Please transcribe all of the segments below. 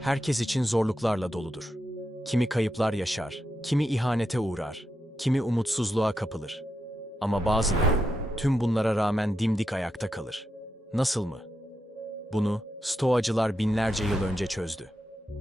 herkes için zorluklarla doludur. Kimi kayıplar yaşar, kimi ihanete uğrar, kimi umutsuzluğa kapılır. Ama bazıları tüm bunlara rağmen dimdik ayakta kalır. Nasıl mı? Bunu Stoacılar binlerce yıl önce çözdü.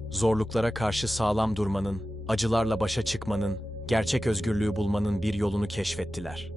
Zorluklara karşı sağlam durmanın, acılarla başa çıkmanın, gerçek özgürlüğü bulmanın bir yolunu keşfettiler.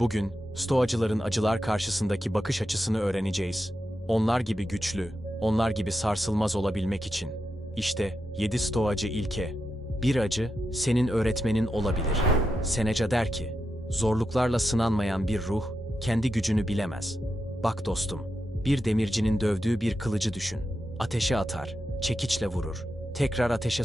Bugün Stoacıların acılar karşısındaki bakış açısını öğreneceğiz. Onlar gibi güçlü, onlar gibi sarsılmaz olabilmek için. İşte 7 Stoacı ilke. Bir acı senin öğretmenin olabilir. Seneca der ki, zorluklarla sınanmayan bir ruh kendi gücünü bilemez. Bak dostum, bir demircinin dövdüğü bir kılıcı düşün. Ateşe atar, çekiçle vurur, tekrar ateşe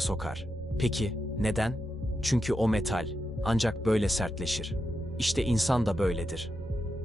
sokar. Peki neden? Çünkü o metal ancak böyle sertleşir. İşte insan da böyledir.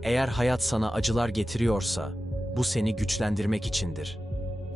Eğer hayat sana acılar getiriyorsa, bu seni güçlendirmek içindir.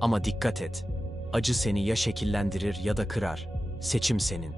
Ama dikkat et, acı seni ya şekillendirir ya da kırar. Seçim senin.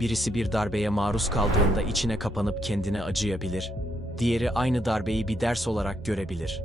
Birisi bir darbeye maruz kaldığında içine kapanıp kendine acıyabilir. Diğeri aynı darbeyi bir ders olarak görebilir.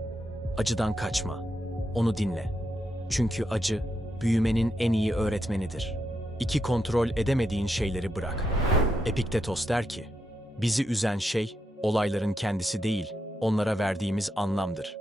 Acıdan kaçma. Onu dinle. Çünkü acı, büyümenin en iyi öğretmenidir. İki kontrol edemediğin şeyleri bırak. Epiktetos der ki, bizi üzen şey, olayların kendisi değil, onlara verdiğimiz anlamdır.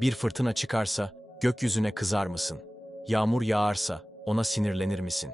Bir fırtına çıkarsa, gökyüzüne kızar mısın? Yağmur yağarsa, ona sinirlenir misin?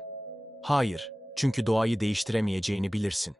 Hayır, çünkü doğayı değiştiremeyeceğini bilirsin.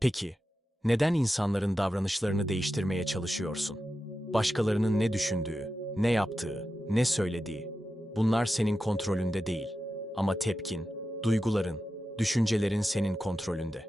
Peki, neden insanların davranışlarını değiştirmeye çalışıyorsun? Başkalarının ne düşündüğü, ne yaptığı, ne söylediği, bunlar senin kontrolünde değil. Ama tepkin, duyguların, düşüncelerin senin kontrolünde.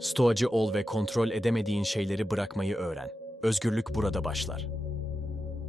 Stoacı ol ve kontrol edemediğin şeyleri bırakmayı öğren. Özgürlük burada başlar.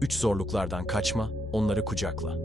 Üç zorluklardan kaçma, onları kucakla.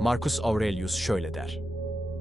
Marcus Aurelius şöyle der.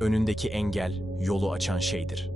Önündeki engel, yolu açan şeydir.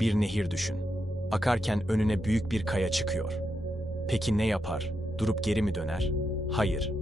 Bir nehir düşün. Akarken önüne büyük bir kaya çıkıyor. Peki ne yapar? Durup geri mi döner? Hayır.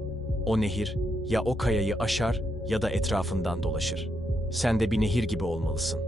O nehir ya o kayayı aşar ya da etrafından dolaşır. Sen de bir nehir gibi olmalısın.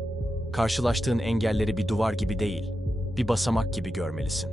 Karşılaştığın engelleri bir duvar gibi değil, bir basamak gibi görmelisin.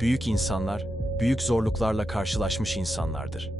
Büyük insanlar, büyük zorluklarla karşılaşmış insanlardır.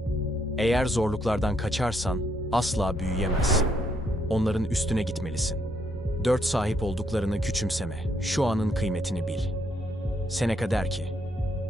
Eğer zorluklardan kaçarsan asla büyüyemezsin. Onların üstüne gitmelisin. Dört sahip olduklarını küçümseme, şu anın kıymetini bil. Seneca der ki,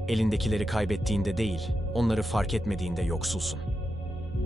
elindekileri kaybettiğinde değil, onları fark etmediğinde yoksulsun.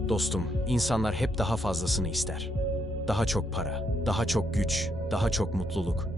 Dostum, insanlar hep daha fazlasını ister. Daha çok para, daha çok güç, daha çok mutluluk.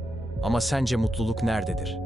Ama sence mutluluk nerededir?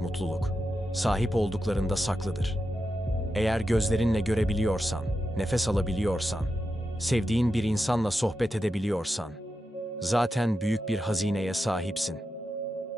Mutluluk, sahip olduklarında saklıdır. Eğer gözlerinle görebiliyorsan, nefes alabiliyorsan, sevdiğin bir insanla sohbet edebiliyorsan, zaten büyük bir hazineye sahipsin.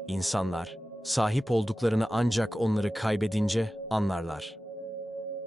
İnsanlar, sahip olduklarını ancak onları kaybedince anlarlar.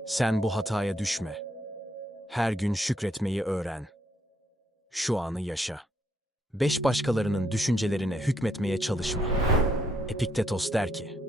Sen bu hataya düşme. Her gün şükretmeyi öğren. Şu anı yaşa. Beş başkalarının düşüncelerine hükmetmeye çalışma. Epiktetos der ki,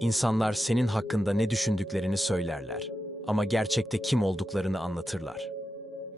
İnsanlar senin hakkında ne düşündüklerini söylerler ama gerçekte kim olduklarını anlatırlar.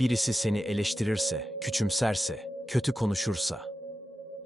Birisi seni eleştirirse, küçümserse, kötü konuşursa,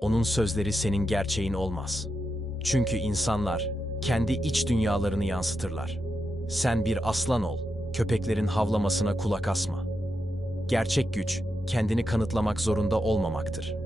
onun sözleri senin gerçeğin olmaz. Çünkü insanlar kendi iç dünyalarını yansıtırlar. Sen bir aslan ol, köpeklerin havlamasına kulak asma. Gerçek güç, kendini kanıtlamak zorunda olmamaktır.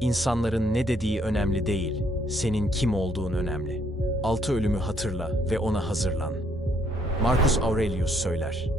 İnsanların ne dediği önemli değil, senin kim olduğun önemli. Altı ölümü hatırla ve ona hazırlan. Marcus Aurelius söyler.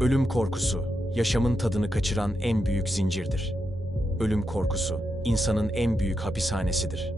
Ölüm korkusu, yaşamın tadını kaçıran en büyük zincirdir. Ölüm korkusu, insanın en büyük hapishanesidir.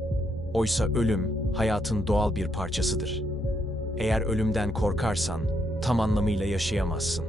Oysa ölüm, hayatın doğal bir parçasıdır. Eğer ölümden korkarsan, tam anlamıyla yaşayamazsın.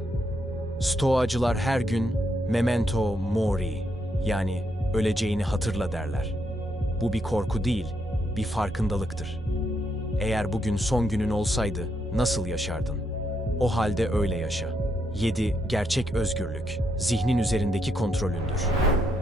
Stoacılar her gün memento mori yani öleceğini hatırla derler. Bu bir korku değil, bir farkındalıktır. Eğer bugün son günün olsaydı nasıl yaşardın? O halde öyle yaşa. 7. Gerçek özgürlük, zihnin üzerindeki kontrolündür.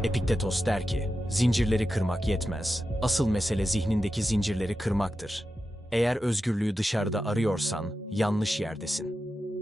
Epiktetos der ki, zincirleri kırmak yetmez. Asıl mesele zihnindeki zincirleri kırmaktır. Eğer özgürlüğü dışarıda arıyorsan, yanlış yerdesin.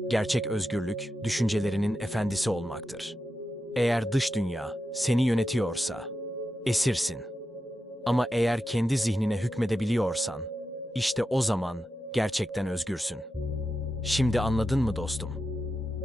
Gerçek özgürlük, düşüncelerinin efendisi olmaktır. Eğer dış dünya seni yönetiyorsa, esirsin. Ama eğer kendi zihnine hükmedebiliyorsan, işte o zaman gerçekten özgürsün. Şimdi anladın mı dostum?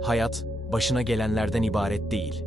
Hayat başına gelenlerden ibaret değil.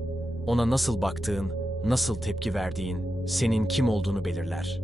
Ona nasıl baktığın, nasıl tepki verdiğin senin kim olduğunu belirler.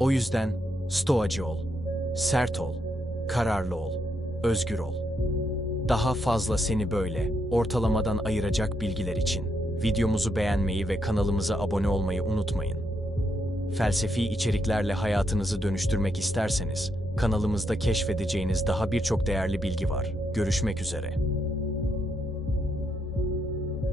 O yüzden stoacı ol, sert ol, kararlı ol, özgür ol. Daha fazla seni böyle ortalamadan ayıracak bilgiler için videomuzu beğenmeyi ve kanalımıza abone olmayı unutmayın. Felsefi içeriklerle hayatınızı dönüştürmek isterseniz kanalımızda keşfedeceğiniz daha birçok değerli bilgi var. Görüşmek üzere.